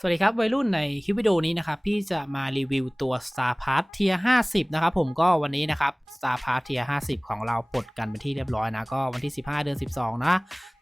สวัสดีครับวัยรุ่นในคลิปวิดีโอนี้นะครับพี่จะมารีวิวตัว Star Pass Tier 50 นะครับผมก็วันนี้นะครับ Star Pass Tier 50 ของเราปลดกันเป็นที่เรียบร้อยนะ ก็วันที่ 15 เดือน 12 นะ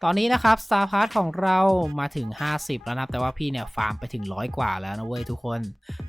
ตอนนี้นะครับ Star Pass ของเรามาถึง 50 แล้วนะแต่ว่าพี่เนี่ยฟาร์มไปถึงร้อยกว่าแล้วนะเว้ยทุกคน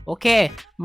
โอเค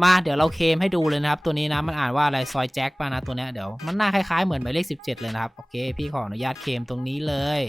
มาเดี๋ยวเราเคมให้ดูเลยนะครับ ตัวนี้นะมันอ่านว่าอะไรซอยแจ็คป่ะนะตัวเนี้ยเดี๋ยวมันหน้าคล้ายๆเหมือนหมายเลข 17 เลยนะครับโอเค พี่ขออนุญาตเคมตรงนี้เลย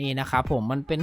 นี่นะครับผมมันเป็น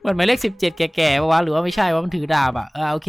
เหมือนหมายเลขสิบเจ็ดแก่ๆปะวะหรือว่าไม่ใช่ว่ามันถือดาบอะเออโอเค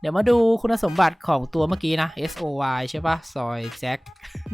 เดี๋ยวมาดูคุณสมบัติของตัวเมื่อกี้นะ S O Y ใช่ปะซอยแจ็ค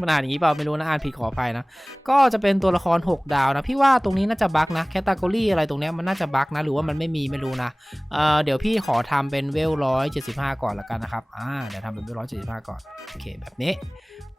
มันอ่านอย่างนี้เปล่าไม่รู้นะอ่านผิดขออภัยนะ ก็จะเป็นตัวละคร 6 ดาวนะ พี่ว่าตรงนี้น่าจะบั๊กนะแคตตากรีอะไรตรงเนี้ยมันน่าจะบั๊กนะ หรือว่ามันไม่มีไม่รู้นะเออเดี๋ยวพี่ขอทำเป็นเวลร้อยเจ็ดสิบห้าก่อนละกันนะครับอ่าเดี๋ยวทำเป็นเวลร้อยเจ็ดสิบห้าก่อนโอเคแบบนี้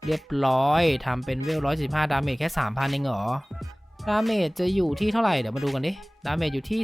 เรียบร้อยทำเป็นเวลร้อยเจ็ดสิบห้าดาเมจแค่สามพันเองเหรอ ดาเมจจะอยู่ที่เท่าไหร่ เดี๋ยวมาดูกันดิ ดาเมจอยู่ที่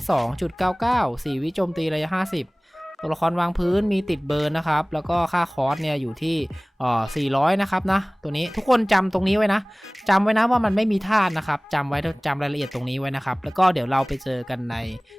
2.99 4 วิโจมตีระยะ 50 ตัวละครวางพื้นมีติดเบิร์นนะครับ แล้วก็ค่าคอร์สเนี่ยอยู่ที่อ่อ400 นะครับนะ ตัวนี้ทุกคนจำตรงนี้ไว้นะจำไว้นะว่ามันไม่มีธาตุนะครับจำไว้จำรายละเอียดตรงนี้ไว้นะครับ แล้วก็เดี๋ยวเราไปเจอกันใน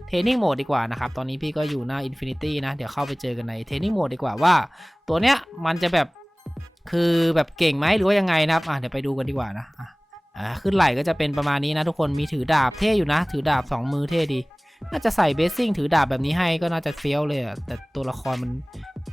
เทรนนิ่งโหมดดีกว่านะครับ ตอนนี้พี่ก็อยู่หน้า Infinity นะ เดี๋ยวเข้าไปเจอกันในเทรนนิ่งโหมดดีกว่าว่า ตัวเนี้ยมันจะแบบคือแบบเก่งไหมหรือว่ายังไงนะครับ อะเดี๋ยวไปดูกันดีกว่านะ อะอ่าขึ้นไหลก็จะเป็นประมาณนี้นะทุกคนมีถือดาบเท่อยู่นะ ถือดาบ 2 มือเท่ดี น่าจะใส่เบสซิ่งถือดาบแบบนี้ให้ก็น่าจะเฟี้ยวเลยอะแต่ตัวละครมัน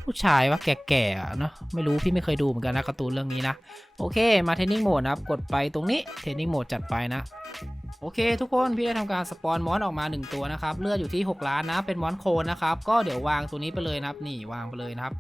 ผู้ชายว่าแก่ๆเนาะไม่รู้พี่ไม่เคยดูเหมือนกันนะการ์ตูนเรื่องนี้นะ โอเคมาเทรนนิ่งโหมดนะครับกดไปตรงนี้เทรนนิ่งโหมดจัดไปนะโอเค ทุกคนพี่ได้ทำการสปอนมอนออกมา 1 ตัวนะครับเลือดอยู่ที่ 6 ล้านนะเป็นมอนโคนนะครับก็เดี๋ยววางตัวนี้ไปเลยนะครับนี่วางไปเลยนะครับ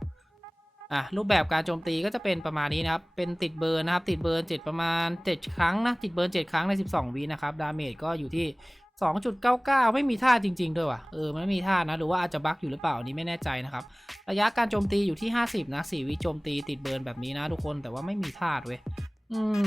อะรูปแบบการโจมตีก็จะเป็นประมาณนี้นะครับ เป็นติดเบิร์นนะครับ ติดเบิร์น7ประมาณ 7 ครั้งนะ ติดเบิร์น7 ครั้งใน 12วินะครับ ดาเมจก็อยู่ที่ 2.99 ไม่มีท่าจริง ๆ ด้วยว่ะ เออ มันไม่มีท่านะ หรือว่าอาจจะบั๊กอยู่หรือเปล่า อันนี้ไม่แน่ใจนะครับ ระยะการโจมตีอยู่ที่ 50 นะ 4 วิโจมตีติดเบิร์นแบบนี้นะทุกคน แต่ว่าไม่มีท่าเว้ย อืม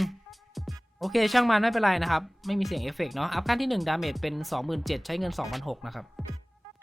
โอเค ช่างมันไม่เป็นไรนะครับ ไม่มีเสียงเอฟเฟกต์เนาะ อัพขั้นที่1ดาเมจเป็น 27,000ใช้เงิน2,600นะครับ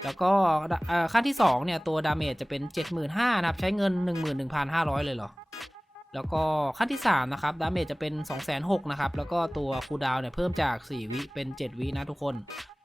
แล้วก็ขั้นที่2เนี่ยตัวดาเมจจะเป็น 75,000นะครับใช้เงิน 11,500 เลยเหรอ แล้วก็ขั้นที่3นะครับดาเมจจะเป็น2,600นะครับแล้วก็ตัวคูดาวเนี่ยเพิ่มจาก 4 วิเป็น 7 วินะทุกคน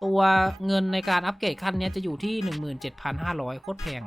ตัวเงินในการอัปเกรดขั้นเนี้ยจะอยู่ที่ 17,500 โคตรแพง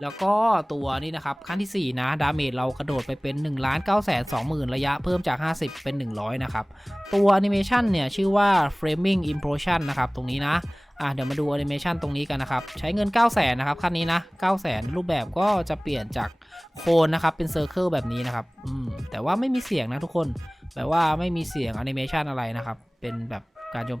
แล้วก็ตัวนี้นะครับขั้นที่ 4 นะดาเมจเรากระโดดไปเป็น 1 9 2 0 0 0 0 ระยะเพิ่มจาก 50 เป็น 100 นะครับ ตัวแอนิเมชันเนี่ยชื่อว่า framing implosion นะครับตรงนี้นะ อะเดี๋ยวมาดูแอนิเมชันตรงนี้กันนะครับ ใช้เงิน 9 0 0 0 0นะครับขั้นนี้นะ 9 0 0 0 0รูปแบบก็จะเปลี่ยนจากโคนนะครับ เป็นเซอร์เคิลแบบนี้นะครับอืมแต่ว่าไม่มีเสียงนะทุกคนแปลว่าไม่มีเสียงแอนิเมชันอะไรนะครับ เป็นแบบการโจม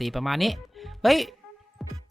ตีประมาณนี้ เฮ้ย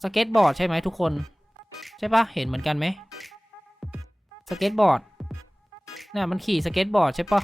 สเก็ตบอร์ดใช่ไหมทุกคน ใช่ปะเห็นเหมือนกันไหมสเก็ตบอร์ดเนี่ยมันขี่สเก็ตบอร์ดใช่ปะ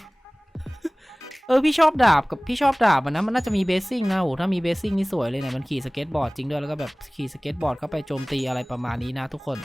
เออพี่ชอบดาบกับพี่ชอบดาบมันนะมันน่าจะมีเบสซิ่งนะโหถ้ามีเบสซิ่งนี่สวยเลยเนี่ยมันขี่สเก็ตบอร์ดจริงด้วยแล้วก็แบบขี่สเก็ตบอร์ดเข้าไปโจมตีอะไรประมาณนี้นะทุกคน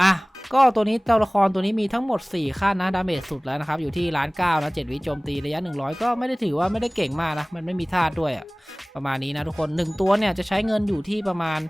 อะก็ตัวนี้ตัวละครตัวนี้มีทั้งหมด 4 ขั้นนะดาเมจสุดแล้วนะครับ อยู่ที่ล้านเก้านะ7วิโจมตีระยะ 100 ก็ไม่ได้ถือว่าไม่ได้เก่งมากนะ มันไม่มีธาตุด้วยอะประมาณนี้นะทุกคน 1 ตัวเนี่ยจะใช้เงินอยู่ที่ประมาณ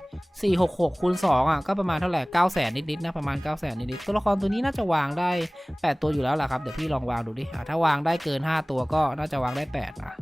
466คูณ2อะก็ประมาณเท่าไหร่9 0 0 0 0นิดๆนะประมาณ 9 0 0 0 0นิดๆตัวละครตัวนี้น่าจะวางได้ 8 ตัวอยู่แล้วล่ะครับเดี๋ยวพี่ลองวางดูดิถ้าวางได้เกิน 5 ตัวก็น่าจะวางได้8อะ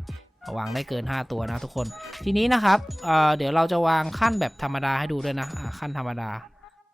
วางได้เกิน 5 ตัวนะทุกคน ทีนี้นะครับเเดี๋ยวเราจะวางขั้นแบบธรรมดาให้ดูด้วยนะะขั้นธรรมดา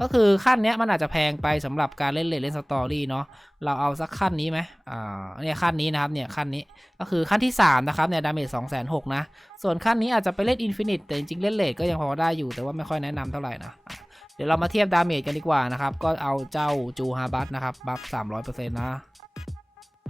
ก็คือขั้นเนี้ยมันอาจจะแพงไปสำหรับการเล่นเลดเล่นสตอรี่เนาะเราเอาสักขั้นนี้ไหมอ่าเนี่ยขั้นนี้นะครับเนี่ยขั้นนี้ก็คือขั้นที่3นะครับเนี่ยดาเมจสองแสนหกนะส่วนขั้นนี้อาจจะไปเล่นอินฟินิตแต่จริงๆเล่นเลดก็ยังพอได้อยู่แต่ว่าไม่ค่อยแนะนำเท่าไหร่นะอะเดี๋ยวเรามาเทียบดาเมจกันดีกว่านะครับก็เอาเจ้าจูฮาบัตนะครับบัฟสามร้อยเปอร์เซ็นต์นะ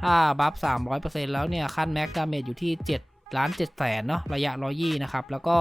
ถ้าบัฟสามร้อยเปอร์เซ็นต์แล้วเนี่ยขั้นแม็กดาเมจอยู่ที่เจ็ดล้านเจ็ดแสนเนาะระยะร้อยยี่นะครับแล้วก็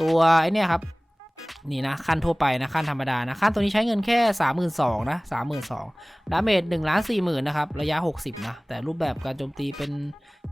ตัวไอเนี่ยครับ นี่นะขั้นทั่วไปนะขั้นธรรมดานะขั้นตัวนี้ใช้เงินแค่ 3 2 0 0 0นะ3 2 0 0 0ดาเมจ1ล้าน4 0,000นะครับระยะ 60 นะ แต่รูปแบบการโจมตีเป็น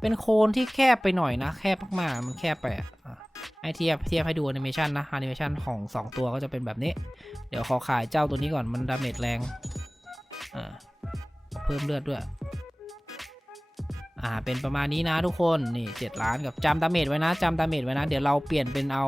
เป็นโคนที่แคบไปหน่อยนะ แคบมากๆมันแคบไปอะอะให้เทียบเทียบให้ดูแอนิเมชันนะแอนิเมชันของ 2 ตัวก็จะเป็นแบบนี้ เดี๋ยวขอขายเจ้าตัวนี้ก่อนมันดาเมจแรงอ่าเพิ่มเลือดด้วย อ่าเป็นประมาณนี้นะทุกคนนี่7ล้านกับจำดาเมจไว้นะจำดาเมจไว้นะ เดี๋ยวเราเปลี่ยนเป็นเอา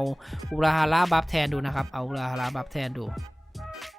อุราฮาระบัฟแทนดูนะครับ เอาอุราฮาระบัฟแทนดู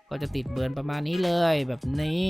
ก็จะติดเบิร์นประมาณนี้เลยแบบนี้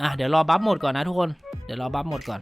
อะเดี๋ยวรอบัฟหมดก่อนนะทุกคนเดี๋ยวรอบัฟหมดก่อน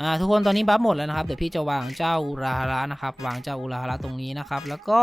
อ่าทุกคนตอนนี้บัฟหมดแล้วนะครับเดี๋ยวพี่จะวางเจ้าอุราฮาระนะครับวางเจ้าอุราฮาระตรงนี้นะครับแล้วก็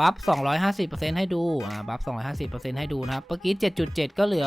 บัฟ 250%ให้ดู อ่า บัฟ 250%ให้ดูนะครับ เมื่อกี้ 7.7 ก็เหลือ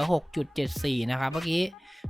6.74 นะครับ เมื่อกี้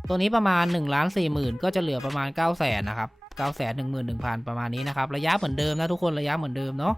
ตัวนี้ประมาณ1ล้าน4หมื่นก็จะเหลือประมาณ 9 0 0 0 0นะครับ 9 1 1 0 0 0 ประมาณนี้นะครับ ระยะเหมือนเดิมนะทุกคน ระยะเหมือนเดิมเนาะ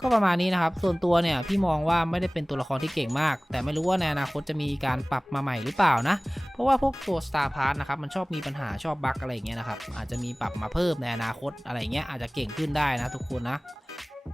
ก็ประมาณนี้นะครับ ส่วนตัวเนี่ยพี่มองว่าไม่ได้เป็นตัวละครที่เก่งมาก แต่ไม่รู้ว่าในอนาคตจะมีการปรับมาใหม่หรือเปล่านะ เพราะว่าพวกตัว Star Pass นะครับมันชอบมีปัญหาชอบบั๊กอะไรอย่างเงี้ยนะครับ อาจจะมีปรับมาเพิ่มในอนาคตอะไรเงี้ยอาจจะเก่งขึ้นได้นะทุกคนนะ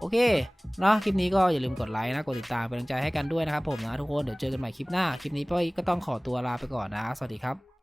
โอเคเนาะคลิปนี้ก็อย่าลืมกดไลค์นะกดติดตามเป็นกำลังใจให้กันด้วยนะครับผมนะทุกคนเดี๋ยวเจอกันใหม่คลิปหน้าคลิปนี้ป้อยก็ต้องขอตัวลาไปก่อนนะ สวัสดีครับ